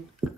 Mm-hmm.